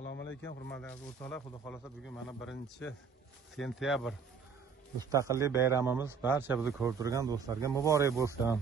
assalomu alaykum hurmatli aziz do'stlar. Xudo xohlasa bugun mana birinchi sentyabr mustaqillik bayramimiz. Barcha bizni ko'rib turgan do'stlarga muborak bo'lsin.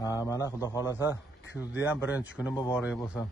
Ha, mana xudo xohlasa kuzni ham birinchi kuni muborak bo'lsin.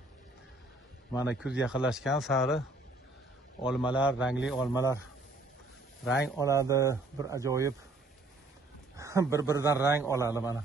Mana kuz yaqinlashgan sari olmalar rangli olmalar rang oladi. Bir ajoyib bir biridan rang oladi mana.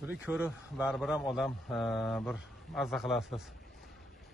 Buni ko'rib baribir ham odam e, bir mazza qilasiz.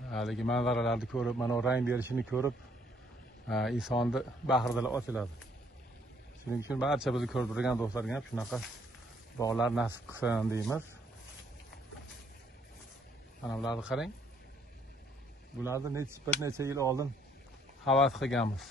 E, Haligi manzaralarni ko'rib mana rang berishini ko'rib e, insonni bahridili ochiladi. Shuning uchun barcha bizni ko'rib turgan do'stlarga ham shunaqa bog'lar nasib qilsin deymiz. Mana bularni qarang. Bularni necha bir necha yil oldin havas qilganmiz.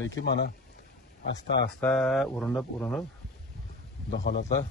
Lekin mana asta asta urinib urinib xudo xohlasa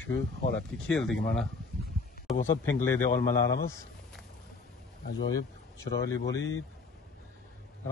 shu holatga keldik mana. Bo'lsa pink lady olmalarimiz. Ajoyib chiroyli bo'lib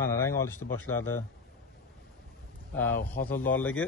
mana rang olishni boshladi. Hosildorligi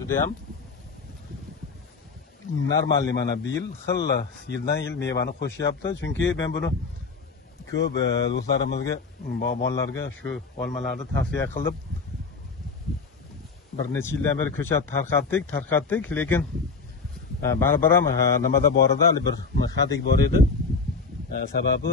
judayam normalniy mana bu yil. Xilla yildan yil mevani qo'shyapti. Chunki men buni ko'p e, do'stlarimizga bog'bonlarga shu olmalarni tavsiya qilib bir necha yildan beri ko'chat tarqatdik tarqatdik lekin e, baribir ham nimada bor edi hali bir hadik bor edi. E, sababi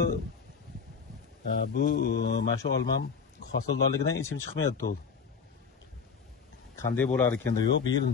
e, bu mana shu olmam hosildorligidan ichim chiqmayapti u. Qanday bo'lar ekan deb yo'q bu yil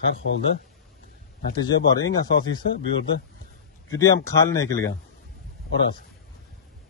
har holda natija bor. Eng asosiysi bu yerda judayam qalin ekilgan. Orasi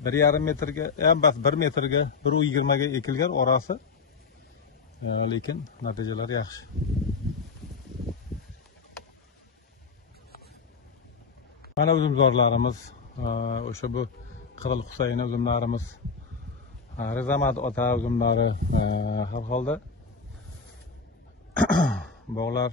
bir yarim metrga ham bas bir metrga bir yigirmaga ekilgan orasi E, lekin natijalar yaxshi. Mana uzumzorlarimiz e, o'sha bu qizil husayn uzumlarimiz e, rizamat ota uzumlari har holda bog'lar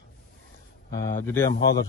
judayam hozir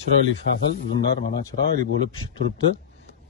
chiroyli fasl uzumlar mana chiroyli bo'lib pishib turibdi.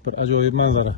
Bir ajoyib manzara.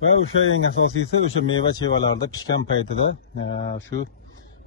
Va o'sha eng asosiysi o'sha meva chevalarda pishgan paytida e, shu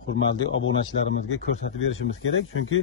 hurmatli obunachilarimizga ko'rsatib berishimiz kerak. Chunki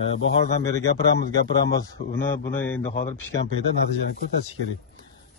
e, bahordan beri gapiramiz gapiramiz uni buni endi hozir pishgan paytda natijani ko'rsatish kerak.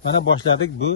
Mana boshladik bu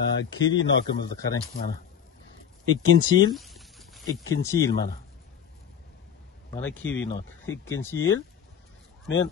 e, kivi nokimizni qarang mana. Ikkinchi yil ikkinchi yil mana. Mana kivi nok. Ikkinchi yil men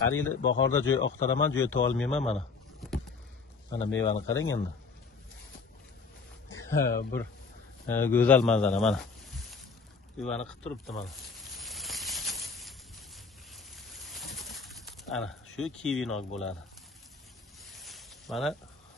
har yili bahorda joy oqtaraman joy topolmayman mana. Mana mevani qarang endi. Bir go'zal manzara mana. Mevani qilib turibdi mana. Ana shu kivi nok bo'ladi. Mana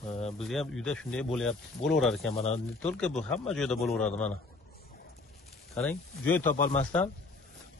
e, bizga ham uyda shunday bo'lyapti bo'laverar ekan mana. Не только bu hamma joyda bo'laveradi mana. Qarang joy topolmasdan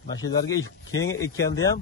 mana shu yerlarga keyin ekkanda ham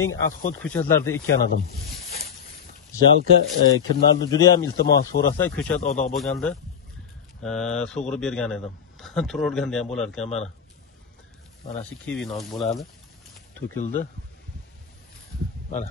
eng asxot ko'chatlarda ekkan edim jalka e, kimlardir kimlarni juda ham iltimos so'rasa ko'chat odoq bo'lganda e, sug'urib bergan edim. Turaverganda ham bo'lar ekan mana. Mana shu kivinok bo'ladi. To'kildi. Mana.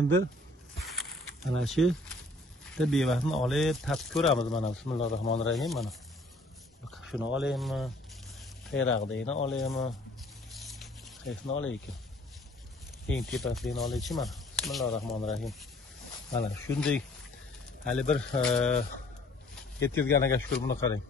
Endi mana shu bitta bevasini olib tatib ko'ramiz mana. Bismillohi rohmanir rohim mana shuni olaymi? Qayrag'dagini olaymi qaysini olay ekan eng tepasidagini olaychi mana bismillohi rohmanir rohim mana shunday. Hali bir e, yetkazganiga shukur buni qarang.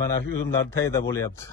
Mana shu uzumlarni tagida bo'lyapti.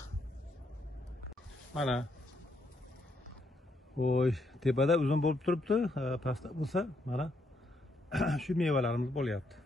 Mana. Voy tepada uzum bo'lib turibdi. E, Pastda bo'lsa mana. Shu mevalarimiz bo'lyapti.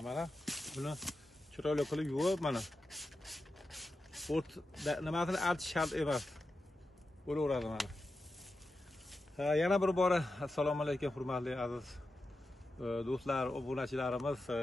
Mana. Buni chiroyli qilib yuvib mana. O't nimasini artish shart emas. Bo'laveradi mana. Ha, yana bir bora. Assalomu alaykum hurmatli aziz e, do'stlar obunachilarimiz. E,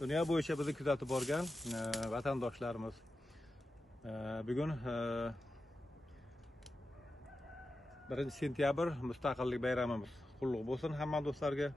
dunyo bo'yicha bizni kuzatib borgan e, vatandoshlarimiz. Bugun birinchi sentyabr mustaqillik bayramimiz qutlug' bo'lsin hamma do'stlarga.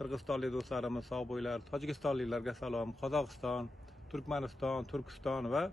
Qirg'izistonlik do'stlarimiz sog' bo'linglar tojikistonliklarga salom. Qozog'iston turkmaniston turkiston va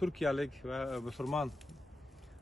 turkiyalik va e, musulmon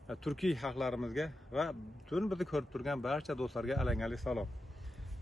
e, turkiy xalqlarimizga va butun bizni ko'rib turgan barcha do'stlarga alangali salom.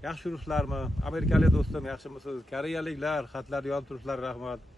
Yaxshi yuribsizlarmi amerikalik do'stim yaxshimisiz? Koreyaliklar xatlar yozib turibsizlar rahmat.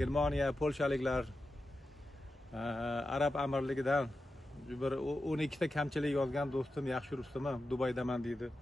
Germaniya polshaliklar e, arab amirligidan bir o'n ikkita kamchilik yozgan do'stim yaxshi yuribsizmi dubaydaman deydi.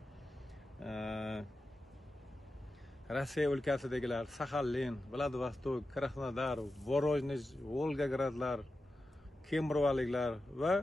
Rossiya o'lkasidagilar saxallin vladivostok krasnodar voronej volgogradlar kemrovaliklar va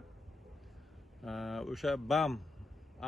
e, o'sha bam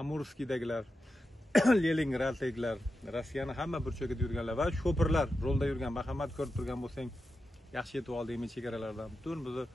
amurskiydagilar leningradliklar rossiyani hamma burchagida yurganlar va sho'pirlar rolda yurgan marhamat ko'rib turgan bo'lsang yaxshi yetib oldingmi chegaralardan butun bizni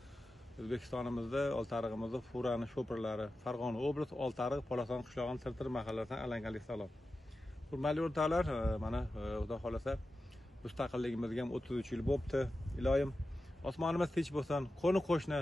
o'zbekistonimizda oltiarig'imizda furani sho'pirlari farg'ona oblast oltiariq polason qishlog'ini sirtir mahallasidan alangali salom hurmatli o'rtoqlar e, mana e, xudo xohlasa mustaqilligimizga ham o'ttiz uch yil bo'libdi iloyim. Osmonimiz tinch bo'lsin qo'ni qo'shni.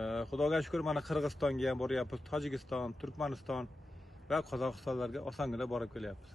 E, Xudoga shukur mana qirg'izistonga ham boryapmiz tojikiston turkmaniston va qozog'istonlarga osongina borib kelyapmiz.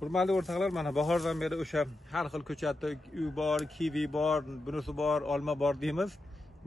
Hurmatli o'rtoqlar mana bahordan beri o'sha har xil ko'chatda uy bor kivi bor bunisi bor olma bor deymiz.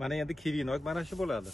Mana endi kivinoy mana shu bo'ladi.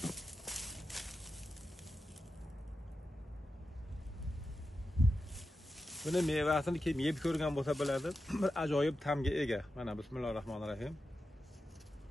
Buni mevasini kim yeb ko'rgan bo'lsa biladi bir ajoyib ta'mga ega. Mana bismillohi rohmanir rohim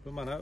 bu mana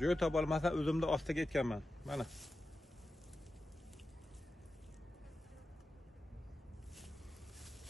joy topolmasdan o'zimni ostiga aytganman mana.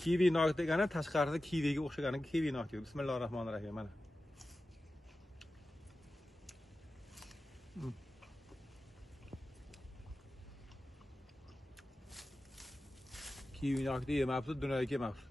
Kivi nok degani tashqarida kiviga o'xshagani kivi nok deydi bismillohi rohmanir rohim mana. Kiyimyoqni yemabsiz dunyoga kelmabsiz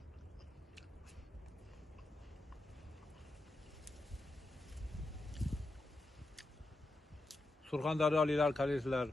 surxondaryoliklar qaraysizlar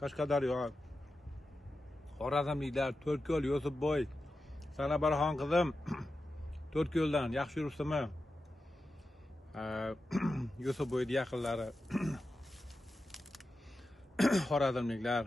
qashqadaryo xorazmliklar to'rtko'l yusufbo'y sanabarxon qizim to'rtko'ldan yaxshi yuribsizmi e, yusufbo'yni yaqinlari xorazmliklar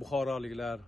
buxoroliklar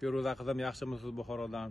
feruza qizim yaxshimisiz buxorodan?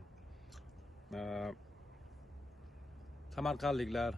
Samarqandliklar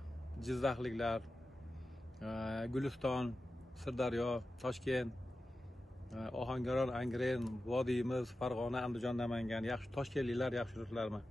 jizzaxliklar guliston sirdaryo toshkent ohangaron angren vodiyimiz farg'ona andijon namangan. Yaxshi toshkentliklar yaxshi yuribsizlarmi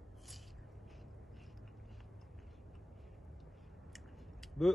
bu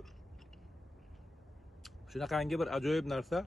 shunaqangi bir ajoyib narsa.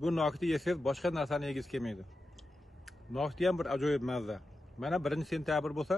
Bu nokni yesangiz boshqa narsani yegingiz kelmaydi. Nokni ham bir ajoyib mazza mana birinchi sentyabr bo'lsa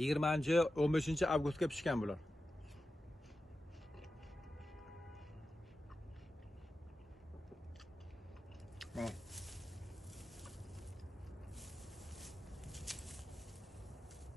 yigirmanchi o'n beshinchi avgustga pishgan bular.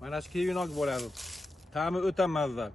Mana. Shu keyinroq bo'ladi. Ta'mi o'ta mazza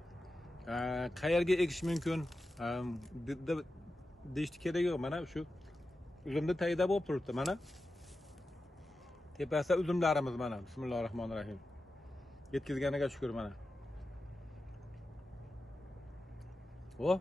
qayerga ekish mumkin? Deyishni keragi yo'q. Mana shu uzumni tagida bo'lib turibdi. Mana tepasida uzumlarimiz mana. Bismillohi rohmanir rohim yetkazganiga shukur mana. O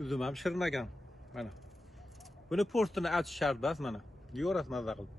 uzum ham shirin ekan mana. Buni postini achish shart emas mana. Yeyaverasiz mazza qilib.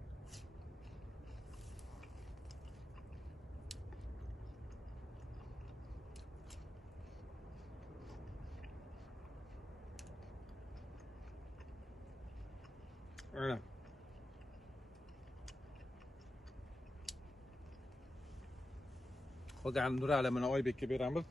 Qilgan nurali mana oybekka beramiz.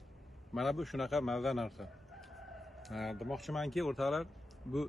Mana bu shunaqa mazza narsa. Demoqchimanki o'rtoqlar bu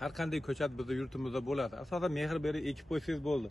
har qanday ko'chat bizni yurtimizda bo'ladi. Asosan mehr berib ekib qo'ysangiz bo'ldi.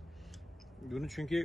Buni chunki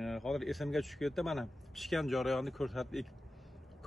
e, hozir esimga tushib ketdi mana pishgan jarayonni ko'rsatib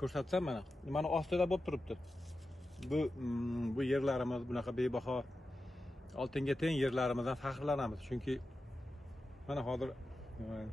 ko'rsatsam mana mana ostida bo'lib turibdi. Bu mm, bu yerlarimiz bunaqa bebaho oltinga teng yerlarimizdan faxrlanamiz. Chunki mana hozir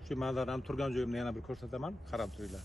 shu manzarani turgan joyimni yana bir ko'rsataman qarab turinglar.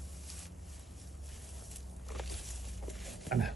Ana.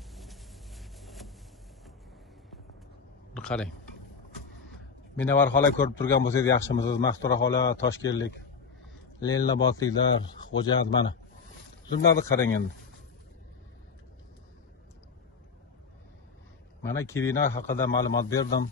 Qarang. Minavar xola ko'rib turgan bo'lsangiz yaxshimisiz? Mastura xola toshkentlik. Lellabodliklar xo'jand mana. Uzumlarni qarang endi. Mana kivinoy haqida ma'lumot berdim.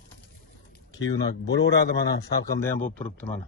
Keyinoq bo'laveradi mana salqinda ham bo'lib turibdi mana.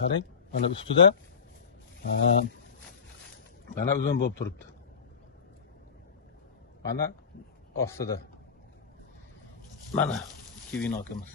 Qarang mana ustida mana uzun bo'lib turibdi mana ostida mana kivinokimiz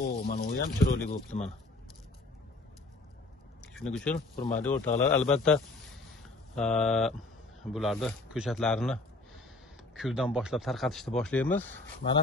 o mana u ham chiroyli bo'libdi mana shuning uchun hurmatli o'rtoqlar albatta bularni ko'chatlarini kuldan boshlab tarqatishni boshlaymiz mana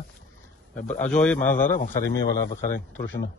bir ajoyib manzara qarang mevalarni qarang turishini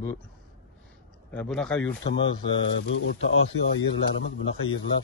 bu E, bunaqa yurtimiz e, bu o'rta osiyo yerlarimiz bunaqa yerlar.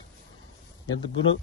Endi buni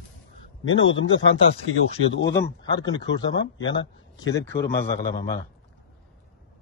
meni o'zimga fantastikaga o'xshaydi. O'zim har kuni ko'rsam ham yana kelib ko'rib mazza qilaman mana.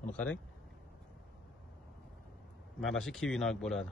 Buni qarang. Mana shu kivinok bo'ladi.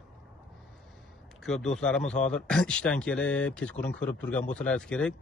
Ko'p do'stlarimiz hozir ishdan kelib kechqurun ko'rib turgan bo'lsalaringiz kerak.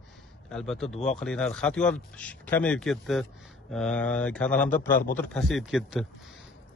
Albatta duo qilinglar. Xat yozib kamayib ketdi. E, kanalimda просмотр pasayib ketdi.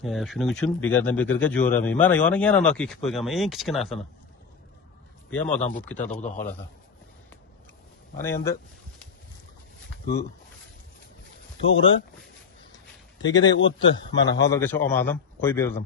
E, shuning uchun begardan bekorga jo'ramay mana yoniga yana nok ekib qo'yganman eng kichkinasini bu ham odam bo'lib ketadi xudo xohlasa. Mana endi bu to'g'ri. Tegiday o'tni mana hozirgacha olmadim qo'yib berdim.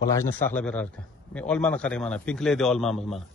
Vlajni saqlab berar ekan men olmani qarang mana pink lady olmamiz mana.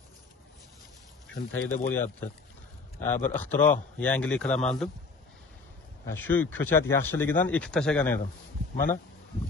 Shuni tagida bo'lyapti. Bir ixtiro yangilik qilaman deb. Shu ko'chat yaxshiligidan ekib tashlagan edim. Mana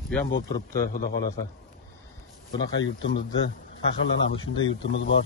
bu ham bo'lib turibdi xudo xohlasa. Bunaqa yurtimizni faxrlanamiz shunday yurtimiz bor.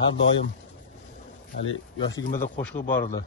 Har doim hali yoshligimizda qo'shiq bor edi.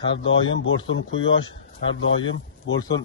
Har doim bo'lsin quyosh har doim bo'lsin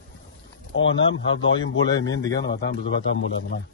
onam har doim bo'lay men degan vatan bizni vatan bo'ladi mana.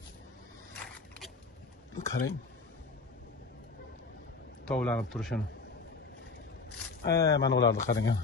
Qarang. Tovlanib turishini. Mana ularni qarang ana.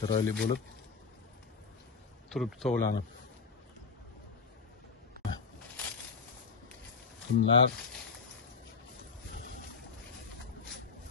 Chiroyli bo'lib turibdi tovlanib tunlar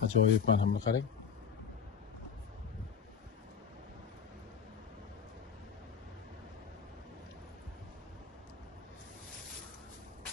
ajoyib mana buni qarang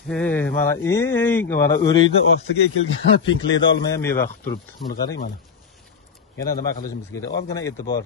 Hey, mana eng mana o'rikni ostiga ekilgan pinkleyda olmay ham meva qilib turibdi. Buni qarang mana. Yana nima qilishimiz kerak? Ozgina e'tibor.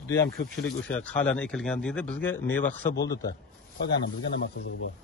Juda ham ko'pchilik o'sha qalin ekilgan deydi. Bizga meva qilsa bo'ldi-da. Qolgani bizga nima qizig'i bor?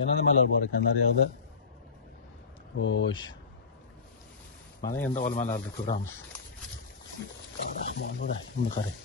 Yana nimalar bor ekan nariyoqda Xo'sh. Mana endi olmalarni ko'ramiz. Rahmon rahim. Buni qarang.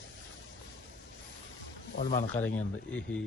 Olmani qarang endi. Ehe.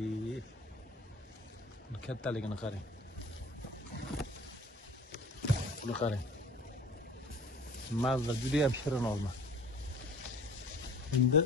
Kattaligini qarang. Buni qarang. Mazza juda ham shirin olma. Endi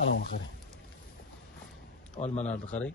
ana buni qarang. Olmalarni qarang.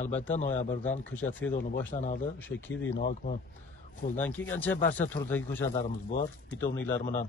Albatta noyabrdan ko'chat sezoni boshlanadi. O'sha kivi, nokmi qo'ldan kelgancha barcha turdagi ko'chatlarimiz bor. Pitomniklar bilan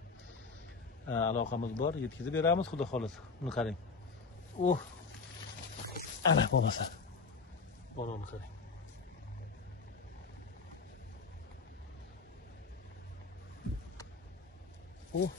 e, aloqamiz bor. Yetkazib beramiz, xudo xolasa. Buni qarang. Uh, ana bo'lmasa bolani qarang u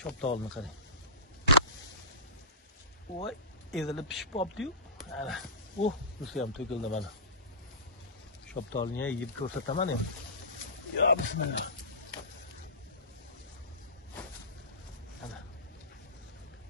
shoptolni qarang? Voy ezilib pishib qolibdiyu ana u bunisi ham to'kildi mana. Shoptolni yeb ko'rsataman endi. Yo bismillah. Ana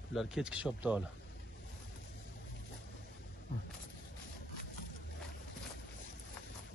bular kechki shoptoli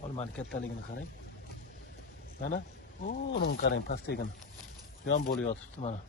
olmani kattaligini qarang. Mana. Uni qarang pastligini bu ham bo'lib yotibdi mana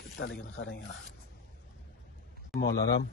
kattaligini qarang yana mollar ham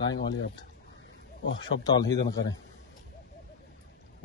rang olyapti oh shoptolni hidini qarang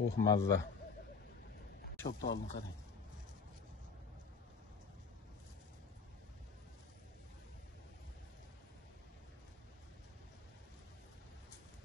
oh mazza. Shoptolni qarang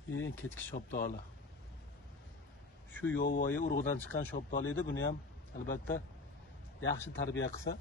eng kechki shoptoli shu yovvoyi urug'dan chiqqan shoptoli edi buni ham albatta yaxshi tarbiya qilsa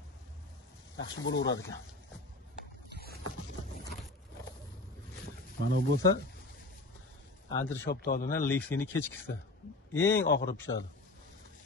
yaxshi bo'laveradi ekan. Mana bu bo'lsa anjir shoptolini lifini kechkisi. Eng oxiri pishadi.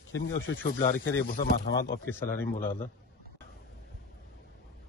Kimga o'sha cho'plari kerak bo'lsa marhamat olib kelsalaring bo'ladi.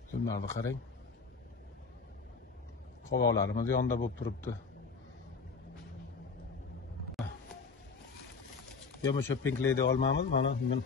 Tutunlarni qarang. Qovoqlarimiz yonida bo'lib turibdi. Yo'q, pinklaydi olmamiz. Mana bugun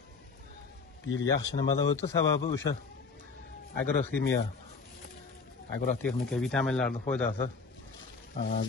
bu yil yaxshi nimadan o'tdi? Sababi o'sha agroximiya, agrotexnika vitaminlarni foydasi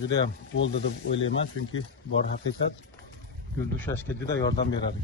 juda ham bo'ldi deb o'ylayman, chunki bor haqiqat gulni ushlashga juda yordam beradi.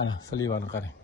Ana, slivani qarang.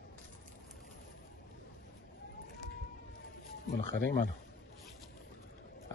Buni qarang mana.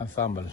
Ansambl.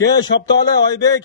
Ke Shoptoli Oybek.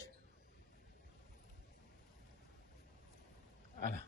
Ana.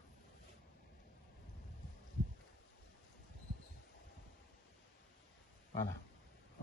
Mana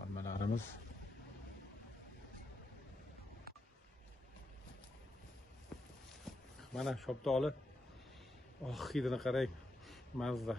olmalarimiz. Mana Shoptoli. Oh, hidini qarang. Mazza.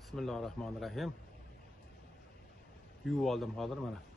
Bismillahirrahmanirrahim. Yuvib oldim hozir mana.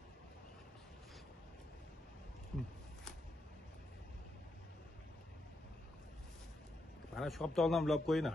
Mana Shoptoldan ulab qo'yinglar.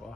Voh.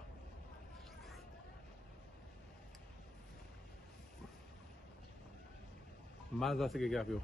Mazasiga gap yo'q.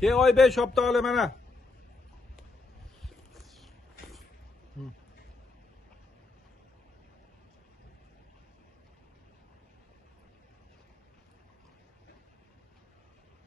Ke Oybek Shoptoli mana.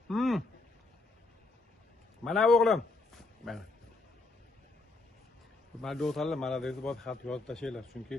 Hmm. Mana o'g'lim. Mana. Hurmatli do'stlar, mana dedi bor xat yozib tashlanglar, chunki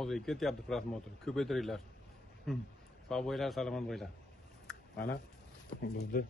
ozayib ketyapti prosmotr. Ko'paytiringlar. Sog' bo'linglar, salomat bo'linglar. Mana bizni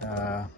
ha,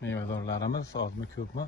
mevadorlarimiz ozmi ko'pmi?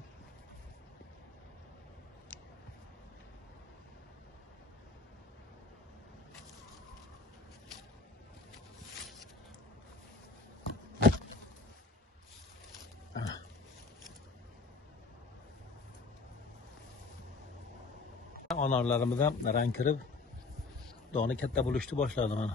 Onorlarimiz rang kirib, doni katta bo'lishni boshladi mana.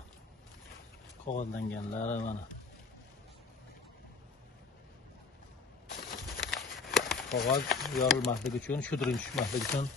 Qog'ozlanganlari mana. Qog'oz yorilmasligi uchun, shudring tushmasligi uchun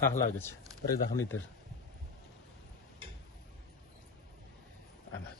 saqlagich, 1 litr. Ana.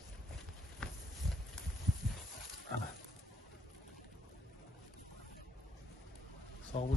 Sog'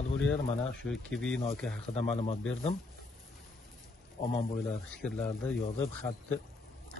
rahmat bo'linglar. Mana shu kivi noki haqida ma'lumot berdim. Omon bo'linglar, fikrlarni yozib, xatni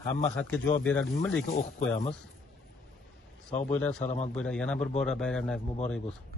hamma xatga javob berolmayman, lekin o'qib qo'yamiz. Sog' bo'linglar, salomat bo'linglar. Yana bir bora bayramlar muborak bo'lsin.